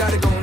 gotta go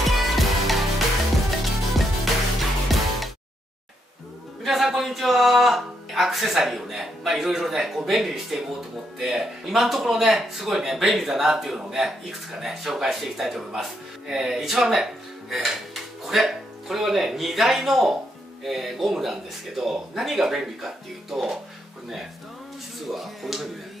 セサリーをねまあいろいろねこう便利にしていこうと思って今のところねすごいね便利だなっていうのをねいくつかね紹介していきたいと思います、え1番目、えーこれ。これはね荷台の、えーゴムなんですけど何が便利かっていうとこれね実はこういうふうにね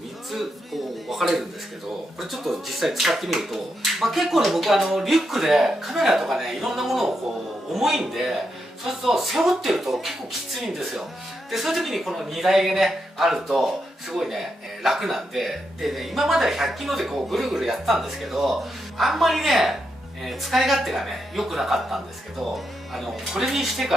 3つこう分かれるんですけどこれちょっと実際使ってみると、まあ、結構ね僕あのリュックでカメラとかねいろんなものをこう重いんでそうすると背負ってると結構きついんですよ。でそういう時にこの荷台がねあるとすごいね、えー楽なんででね今までは100キロでこうぐるぐるやってたんですけどあんまりね、えー使い勝手がね良くなかったんですけどあのこれにしてか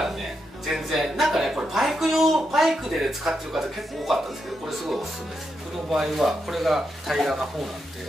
らね全然なんかねこれバイク用バイクでね使ってる方結構多かったんですけどこれすごいおすすめです。この場合はこれが平らな方なんで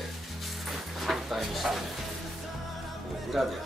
反対にしてねこう裏で止め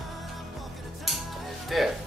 て、ね、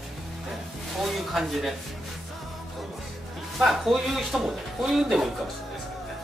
こういう感じでます。まあこういう人もねこういうんでもいいかもしれないですけどね、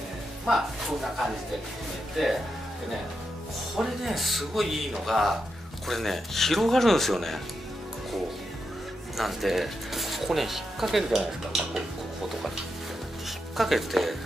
えーまあこんな感じで止めてでねこれねすごいいいのがこれね広がるんですよね。こうなんでここね引っ掛けるじゃないですか。こことかに。引っ掛けてくるってやって。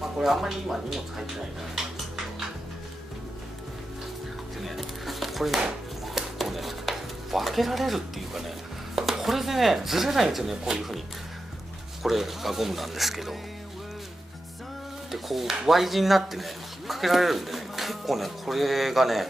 まあこれあんまり今荷物入ってないからでねこれね開けられるっていうかねこれでねずれないんですよねこういうふうに。これがゴムなんですけど。こう Y 字になってね引っ掛けられるんでね結構ねこれがね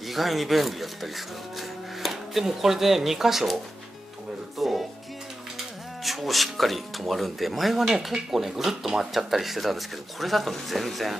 意外に便利だったりするんで。でもこれで2箇所止めると超しっかり止まるんで前はね結構ねぐるっと回っちゃったりしてたんですけどこれだとね全然。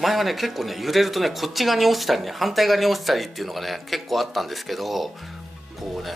前はね結構ね揺れるとねこっち側に落ちたりね反対側に落ちたりっていうのがね結構あったんですけどこうね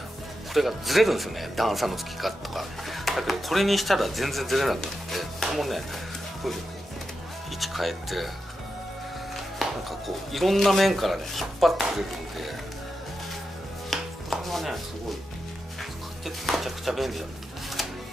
これがずれるんですよね段差の付き方とか。だけどこれにしたら全然ずれなくなってこれもねこういう位置変えてなんかこういろんな面からね引っ張ってくれるんでこれはねすごい使ってめちゃくちゃ便利だね。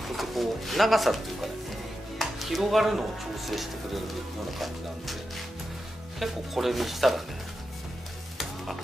そしてこう長さっていうかね広がるのを調整してくれるような感じなんで結構これにしたらねあ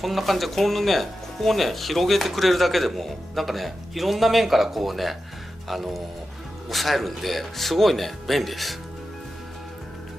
こんな感じでこのねここをね広げてくれるだけでもなんかねいろんな面からこうねあのー押さえるんですごいね便利です。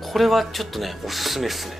これはちょっとねおすすめですね。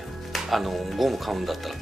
あのーゴム買うんだったら。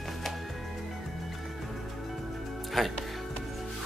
はい。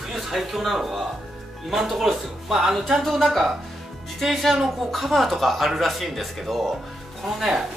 冬最強なのは今のところですよ。まああのちゃんとなんか自転車のこうカバーとかあるらしいんですけどこのね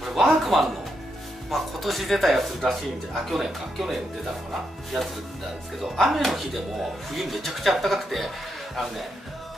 これワークマンの、まあ、今年出たやつらしいんであ去年か。去年出たのかなやつなんですけど雨の日でも冬めちゃくちゃ暖かくてあのね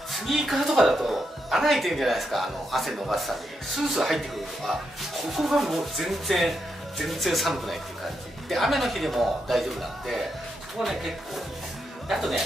スニーカーとかだと穴開いてるんじゃないですかあの汗伸ばすために。スースー入ってくるのがここがもう全然全然寒くないっていう感じ。で雨の日でも大丈夫なんでそこはね結構いいです。あとね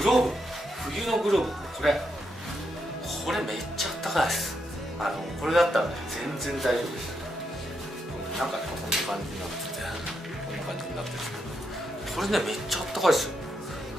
グローブ。冬のグローブ。これこれめっちゃあったかいです。あのこれだったらね全然大丈夫です。なんかねこんな感じになっててこんな感じになってるんですけどこれねめっちゃあったかいですよ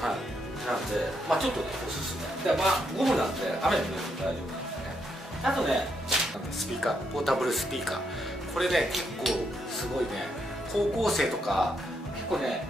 はいなんでまあちょっとねおすすめでまあゴムなんで雨に濡れても大丈夫なんでねあとねスピーカーポータブルスピーカーこれね結構すごいね高校生とか結構ね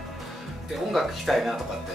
で音楽聴きたいなとかって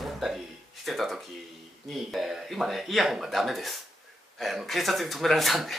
思ったりしてた時に、えー今ねイヤホンがダメです、えー警察に止められたんで。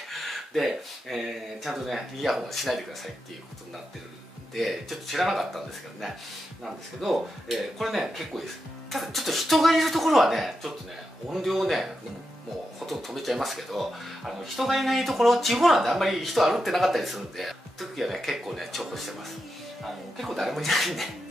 で、えーちゃんとねイヤホンはしないでくださいっていうことになってるんでちょっと知らなかったんですけどね。なんですけど、えーこれね結構いいです。ただちょっと人がいるところはねちょっとね音量をねもうもうほとんど止めちゃいますけどあの人がいないところ地方なんであんまり人歩ってなかったりするんで時はね結構ね重宝してます。あの結構誰もいないんで。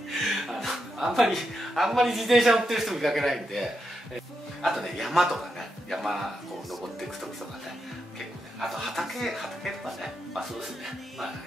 あんまりあんまり自転車乗ってる人見かけないんで。あとね山とかね山こう登っていく時とかね結構ねあと畑畑とかねまあそうですね。まあね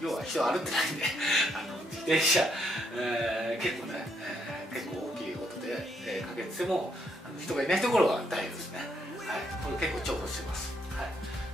要は人歩ってないんで あの自転車、えー結構ね、えー結構大きい音で、えーかけててもあの人がいないところは大丈夫ですね。はい。これ結構重宝してます。はい。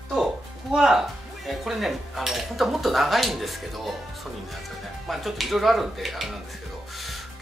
とここは、えーこれねあの本当はもっと長いんですけどソニーのやつはね。まあちょっといろいろあるんであれなんですけど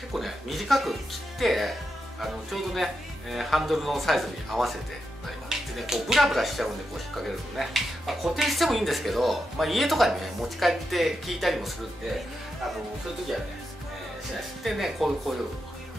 結構ね短く切ってあのちょうどね、えーハンドルのサイズに合わせてなります。でねこうブラブラしちゃうんでこう引っ掛けるとね、まあ、固定してもいいんですけど、まあ、家とかにね持ち帰って聞いたりもするんであのそういう時はね、えーしないでねこういうこういう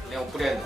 ネオプレーンの、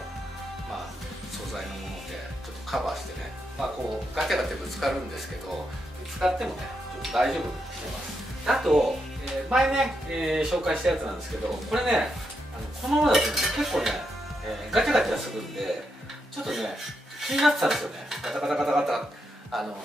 まあ、素材のものでちょっとカバーしてね、まあ、こうガチャガチャぶつかるんですけどぶつかってもね大丈夫？してます。あと、えー前ね、えー紹介したやつなんですけどこれねあのこのままだとね結構ね、えーガチャガチャするんでちょっとね気になってたんですよね。ガタガタガタガタ。あの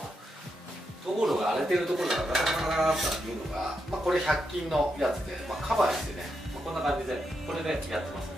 道路が荒れてるところがガタガタガタっていうのが、まあ、これ100均のやつで、まあ、カバーしてね、まあ、こんな感じでこれでやってます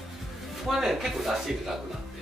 これね結構出し入れ楽なんで。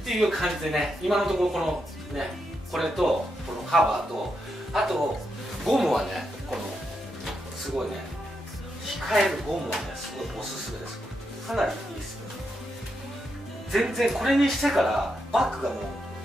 っていう感じでね今のところこのねこれとこのカバーとあとゴムはねこのすごいね控えるゴムはねすごいおすすめです。かなりいいですよ全然これにしてからバッグがも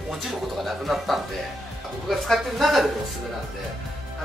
う落ちることがなくなったんで僕が使ってる中でもおすすめなんで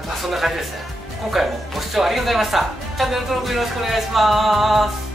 まあそんな感じですね。今回もご視聴ありがとうございました。チャンネル登録よろしくお願いします。